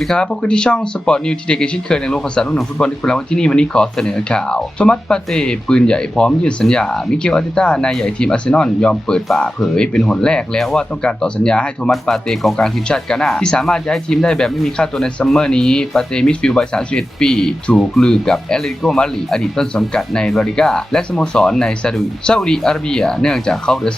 สวัสดีครับพบกันที่ช่องสปอร์ตนิวทีเด็กเช่นเคยในโลกข่าวสารรุ่นของฟุตบอลที่คุณรักที่นี่วันนี้ขอเสนอข่าว โทมัสปาเต้ปืนใหญ่พร้อมยืนสัญญา มิเกลอาร์เตต้านายใหญ่ทีมอาร์เซนอลยอมเปิดปากเผย เป็นหนแรกแล้วว่าต้องการต่อสัญญาให้โทมัสปาเต้กองกลางทีมชาติกานาที่สามารถย้ายทีมได้แบบไม่มีค่าตัวในซัมเมอร์นี้ ปาเต้มิดฟิลด์วัย31 ปี ถูกลือกับแอตเลติโกมาดริดอดีตต้นสังกัดในลาลิก้าและสโมสรในซาอุดิซาอุดิอาระเบีย เนื่องจากเขาเหลือ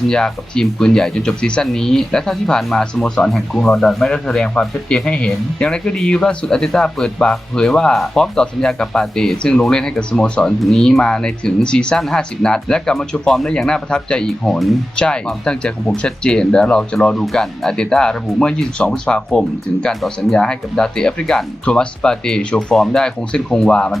สัญญากับทีมปืนใหญ่จนจบซีซั่นนี้ และเท่าที่ผ่านมาสโมสรแห่งกรุงลอนดอนไม่ได้แสดงความชัดเจนให้เห็นอย่างไรก็ดีล่าสุดอาร์เตต้าเปิดปากเผยว่าพร้อมต่อสัญญากับปาเต้ซึ่งลงเล่นให้กับสโมสรนี้มาในถึงซีซั่น 50 นัด และกลับมาโชว์ฟอร์มได้อย่างน่าประทับใจอีกหน ใช่ ความตั้งใจของผมชัดเจน แล้วเราจะรอดูกันอาร์เตต้าระบุเมื่อ 22 พฤษภาคม ถึงการต่อสัญญาให้กับดาเตแอฟริกันโทมัสปาเต้โชว์ฟอร์มได้คงเส้นคงวา มัน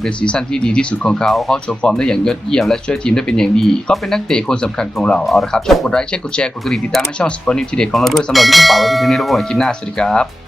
เป็นซีซั่นที่ดีที่สุดของเขาเขาโชว์ฟอร์มได้อย่างยอดเยี่ยมและช่วยทีมได้เป็นอย่างดี เขาเป็นนักเตะคนสำคัญของเราเอาละครับชอบกดไลค์แชร์กดแชร์กดกระดิ่งติดตามให้ช่องสปอร์ตนิวทีเด็ดของเราด้วยสำหรับที่คุณฝากไว้เพียงเท่านี้แล้วพบกันใหม่คลิปหน้าสวัสดีครับ